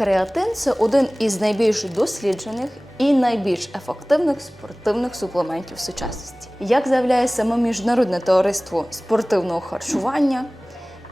Креатин це один із найбільш досліджених і найбільш ефективних спортивних суплементів сучасності. Як заявляє саме міжнародне товариство спортивного харчування,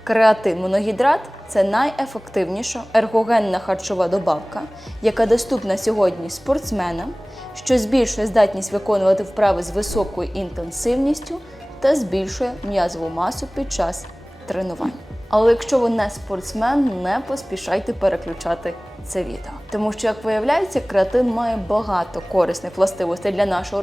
креатин моногідрат це найефективніша ергогенна харчова добавка, яка доступна сьогодні спортсменам, що збільшує здатність виконувати вправи з високою інтенсивністю та збільшує м'язову масу під час тренувань. Але якщо ви не спортсмен, не поспішайте переключати це відео. Тому що, як виявляється, креатин має багато корисних властивостей для нашого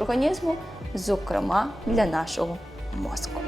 організму, зокрема для нашого мозку.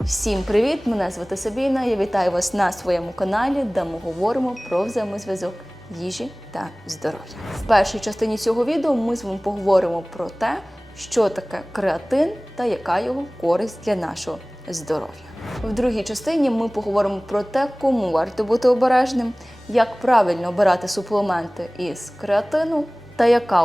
Всім привіт! Мене звати Сабіна. Я вітаю вас на своєму каналі, де ми говоримо про взаємозв'язок їжі та здоров'я. В першій частині цього відео ми з вами поговоримо про те, що таке креатин та яка його користь для нашого здоров'я. В другій частині ми поговоримо про те, кому варто бути обережним, як правильно обирати суплементи із креатину та яка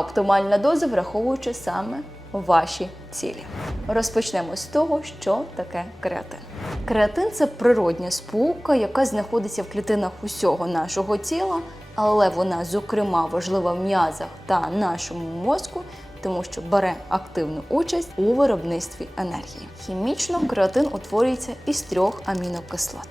оптимальна доза, враховуючи саме ваші цілі. Розпочнемо з того, що таке креатин. Креатин це природня сполука, яка знаходиться в клітинах усього нашого тіла, але вона, зокрема, важлива в м'язах та нашому мозку, тому що бере активну участь у виробництві енергії. Хімічно креатин утворюється із трьох амінокислот.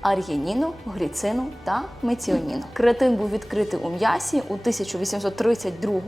Аргініну, гріцину та метіоніну. Креатин був відкритий у м'ясі у 1832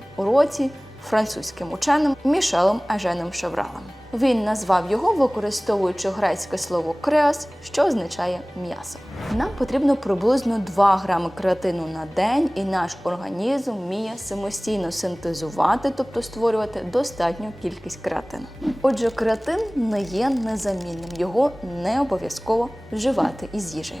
році французьким ученим Мішелем Аженом Шевралем. Він назвав його, використовуючи грецьке слово креас, що означає м'ясо. Нам потрібно приблизно 2 грами креатину на день, і наш організм вміє самостійно синтезувати, тобто створювати достатню кількість креатину. Отже, креатин не є незамінним, його не обов'язково вживати із їжею.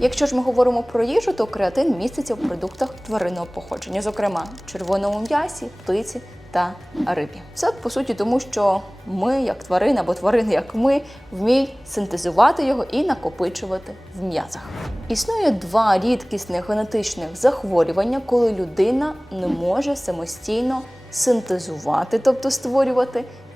Якщо ж ми говоримо про їжу, то креатин міститься в продуктах тваринного походження, зокрема червоному м'ясі, птиці та рибі. Це по суті тому, що ми, як тварини або тварини, як ми, вміють синтезувати його і накопичувати в м'язах. Існує два рідкісних генетичних захворювання, коли людина не може самостійно синтезувати, тобто створювати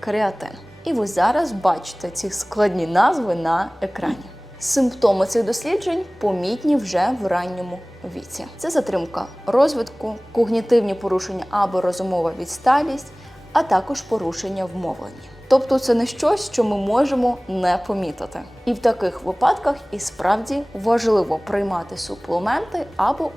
креатин. І ви зараз бачите ці складні назви на екрані. Симптоми цих досліджень помітні вже в ранньому віці. Це затримка розвитку, когнітивні порушення або розумова відсталість, а також порушення в мовленні. Тобто це не щось, що ми можемо не помітити. І в таких випадках і справді важливо приймати суплементи або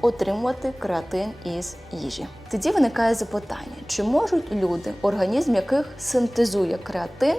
отримувати креатин із їжі. Тоді виникає запитання: чи можуть люди, організм яких синтезує креатин,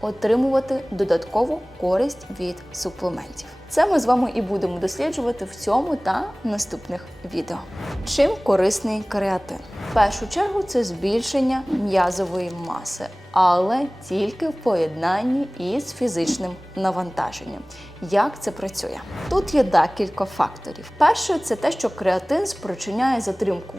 отримувати додаткову користь від суплементів. Це ми з вами і будемо досліджувати в цьому та наступних відео. Чим корисний креатин? В першу чергу це збільшення м'язової маси, але тільки в поєднанні із фізичним навантаженням. Як це працює? Тут є декілька факторів. Перше, це те, що креатин спричиняє затримку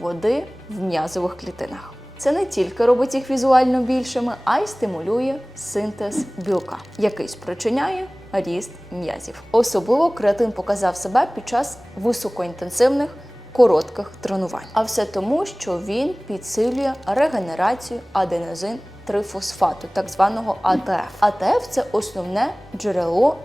води в м'язових клітинах. Це не тільки робить їх візуально більшими, а й стимулює синтез білка, який спричиняє ріст м'язів. Особливо креатин показав себе під час високоінтенсивних коротких тренувань. А все тому, що він підсилює регенерацію аденозин трифосфату, так званого АТФ. АТФ це основне джерело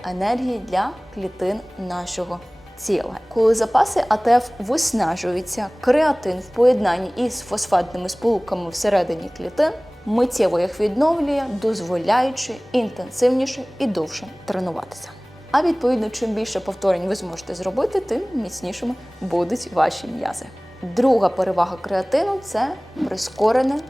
енергії для клітин нашого тіла. Коли запаси АТФ виснажуються, креатин в поєднанні із фосфатними сполуками всередині клітин миттєво їх відновлює, дозволяючи інтенсивніше і довше тренуватися. А відповідно, чим більше повторень ви зможете зробити, тим міцнішими будуть ваші м'язи. Друга перевага креатину це прискорене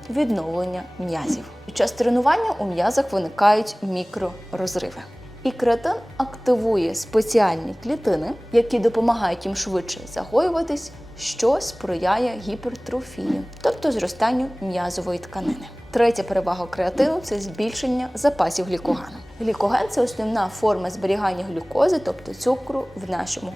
відновлення м'язів. Під час тренування у м'язах виникають мікророзриви. І креатин активує спеціальні клітини, які допомагають їм швидше загоюватись, що сприяє гіпертрофії, тобто зростанню м'язової тканини. Третя перевага креатину це збільшення запасів глікогану. Глікоген це основна форма зберігання глюкози, тобто цукру в нашому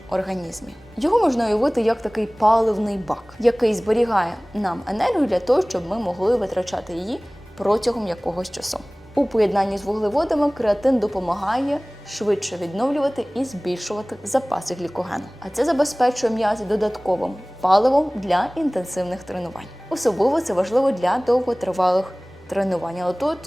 організмі. Його можна уявити як такий паливний бак, який зберігає нам енергію для того, щоб ми могли витрачати її протягом якогось часу. У поєднанні з вуглеводами креатин допомагає швидше відновлювати і збільшувати запаси глікогену. А це забезпечує м'язи додатковим паливом для інтенсивних тренувань. Особливо це важливо для довготривалих тренувань. Але тут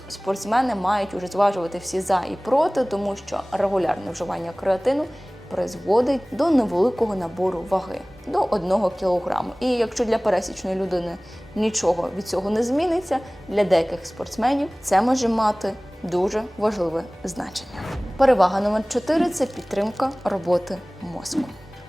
спортсмени мають уже зважувати всі за і проти, тому що регулярне вживання креатину призводить до невеликого набору ваги до 1 кг. І якщо для пересічної людини нічого від цього не зміниться, для деяких спортсменів це може мати дуже важливе значення. Перевага номер 4 це підтримка роботи мозку.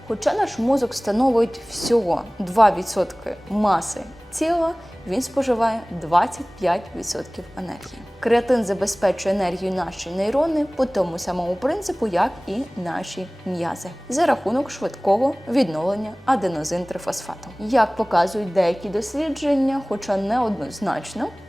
Хоча наш мозок становить всього 2% маси тіла, він споживає 25% енергії. Креатин забезпечує енергію наші нейрони по тому самому принципу, як і наші м'язи, за рахунок швидкого відновлення аденозин-трифосфату. Як показують деякі дослідження, хоча не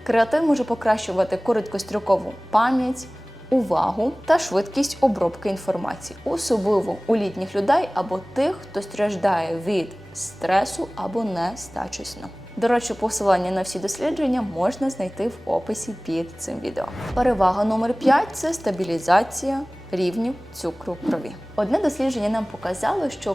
креатин може покращувати короткострокову пам'ять. Увагу та швидкість обробки інформації, особливо у літніх людей або тих, хто страждає від стресу або нестачі сну. До речі, посилання на всі дослідження можна знайти в описі під цим відео. Перевага номер 5 це стабілізація рівнів цукру в крові. Одне дослідження нам показало, що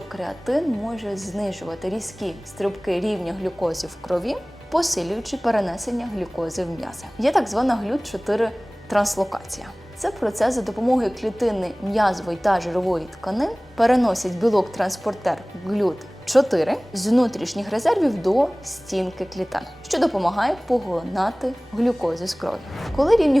креатин може знижувати різкі стрибки рівня глюкози в крові, посилюючи перенесення глюкози в м'язи. Є так звана глют-4 транслокація. Це процес за допомогою клітини м'язової та жирової тканин переносять білок-транспортер глют 4 з внутрішніх резервів до стінки клітин, що допомагає поглинати глюкозу з крові. Коли рівні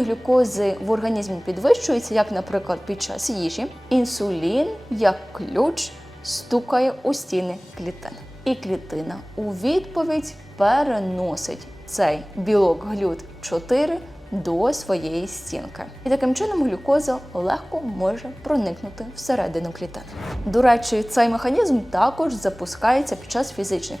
глюкози в організмі підвищуються, як, наприклад, під час їжі, інсулін як ключ стукає у стіни клітин. І клітина у відповідь переносить цей білок глют 4 до своєї стінки. І таким чином глюкоза легко може проникнути всередину клітини. До речі, цей механізм також запускається під час фізичних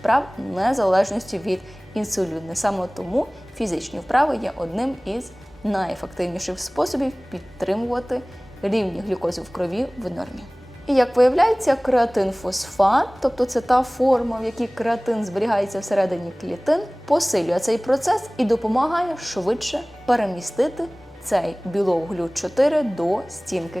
вправ незалежності від інсуліну. Саме тому фізичні вправи є одним із найефективніших способів підтримувати рівні глюкози в крові в нормі. І як виявляється, креатин-фосфат, тобто це та форма, в якій креатин зберігається всередині клітин, посилює цей процес і допомагає швидше перемістити цей білок глют 4 до стінки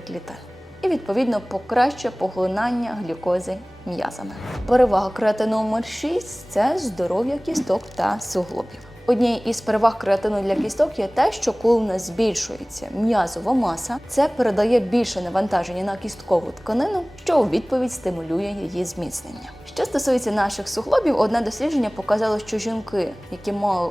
клітин. І відповідно покращує поглинання глюкози м'язами. Перевага креатину номер 6 це здоров'я кісток та суглобів. Однією із переваг креатину для кісток є те, що коли в нас збільшується м'язова маса, це передає більше навантаження на кісткову тканину, що у відповідь стимулює її зміцнення. Що стосується наших суглобів, одне дослідження показало, що жінки, які мали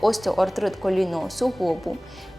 остеоартрит колінного суглобу,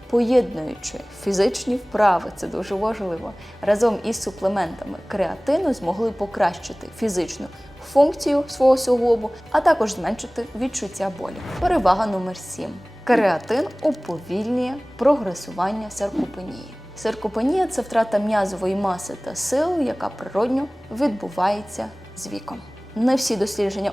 поєднуючи фізичні вправи, це дуже важливо, разом із суплементами креатину змогли покращити фізичну функцію свого суглобу, а також зменшити відчуття болі. Перевага номер 7. Креатин уповільнює прогресування саркопенії. Саркопенія це втрата м'язової маси та сил, яка природньо відбувається з віком. Не всі дослідження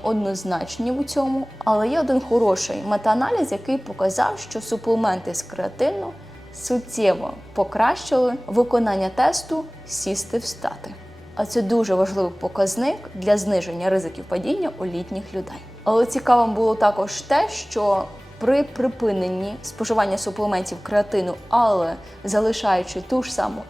однозначні у цьому, але є один хороший метааналіз, який показав, що суплементи з креатину суттєво покращили виконання тесту сісти встати. А це дуже важливий показник для зниження ризиків падіння у літніх людей. Але цікавим було також те, що при припиненні споживання суплементів креатину, але залишаючи ту ж саму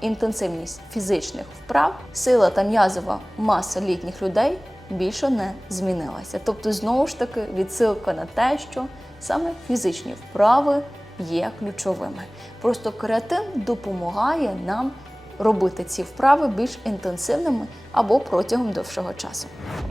інтенсивність фізичних вправ, сила та м'язова маса літніх людей більше не змінилася. Тобто, знову ж таки, відсилка на те, що саме фізичні вправи є ключовими. Просто креатин допомагає нам робити ці вправи більш інтенсивними або протягом довшого часу.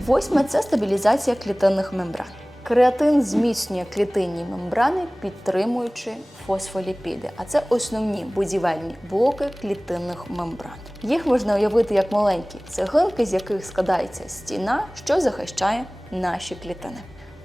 Восьме це стабілізація клітинних мембран. Креатин зміцнює клітинні мембрани, підтримуючи фосфоліпіди, а це основні будівельні блоки клітинних мембран. Їх можна уявити як маленькі цеглинки, з яких складається стіна, що захищає наші клітини.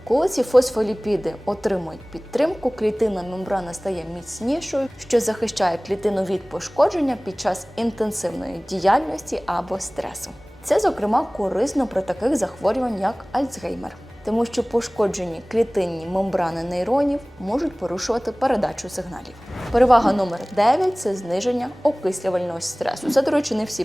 Коли ці фосфоліпіди отримують підтримку, клітинна мембрана стає міцнішою, що захищає клітину від пошкодження під час інтенсивної діяльності або стресу. Це, зокрема, корисно при таких захворюваннях, як Альцгеймер, тому що пошкоджені клітинні мембрани нейронів можуть порушувати передачу сигналів. Перевага номер 9 це зниження окислювального стресу. Це, до речі, не всі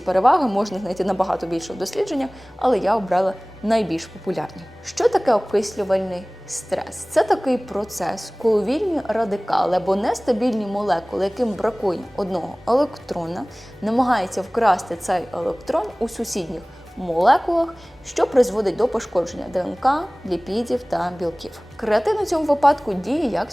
переваги можна знайти набагато більше в дослідженнях, але я обрала найбільш популярні. Що таке окислювальний стрес? Це такий процес, коли вільні радикали або нестабільні молекули, яким бракує одного електрона, намагаються вкрасти цей електрон у сусідніх молекулах, що призводить до пошкодження ДНК, ліпідів та білків. Креатин у цьому випадку діє як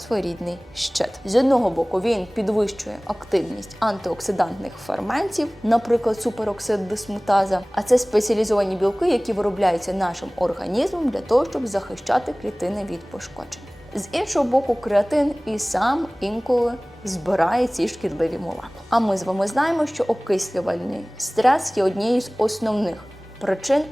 своєрідний щит. З одного боку він підвищує активність антиоксидантних ферментів, наприклад, супероксид дисмутаза, а це спеціалізовані білки, які виробляються нашим організмом для того, щоб захищати клітини від пошкоджень. З іншого боку, креатин і сам інколи збирає ці шкідливі молекули. А ми з вами знаємо, що окислювальний стрес є однією з основних причин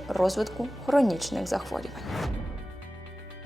розвитку хронічних захворювань.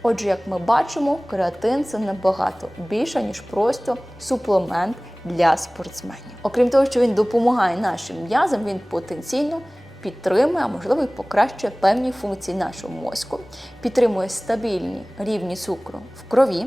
Отже, як ми бачимо, креатин це набагато більше, ніж просто суплемент для спортсменів. Окрім того, що він допомагає нашим м'язам, він потенційно підтримує, а можливо і покращує певні функції нашого мозку, підтримує стабільні рівні цукру в крові,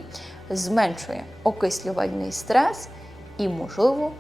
зменшує окислювальний стрес і, можливо,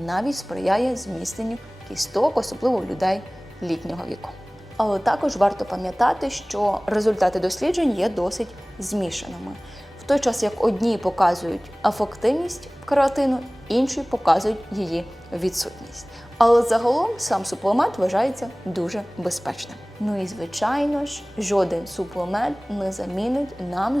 навіть сприяє зміцненню кісток, особливо у людей літнього віку. Але також варто пам'ятати, що результати досліджень є досить змішаними. В той час як одні показують ефективність каротину, інші показують її відсутність. Але загалом сам суплемент вважається дуже безпечним. Ну і звичайно ж, жоден суплемент не замінить нам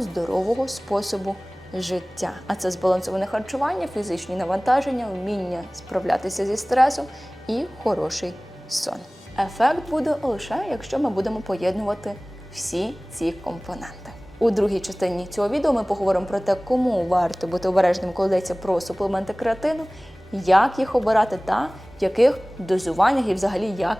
здорового способу життя. А це збалансоване харчування, фізичні навантаження, вміння справлятися зі стресом і хороший сон. Ефект буде лише, якщо ми будемо поєднувати всі ці компоненти. У другій частині цього відео ми поговоримо про те, кому варто бути обережним, коли йдеться про суплементи креатину, як їх обирати та в яких дозуваннях і взагалі як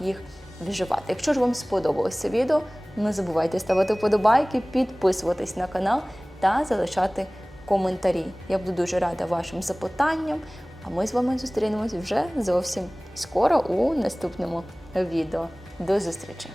їх вживати. Якщо ж вам сподобалось це відео, не забувайте ставити вподобайки, підписуватись на канал та залишати коментарі. Я буду дуже рада вашим запитанням. А ми з вами зустрінемось вже зовсім скоро у наступному відео. До зустрічі!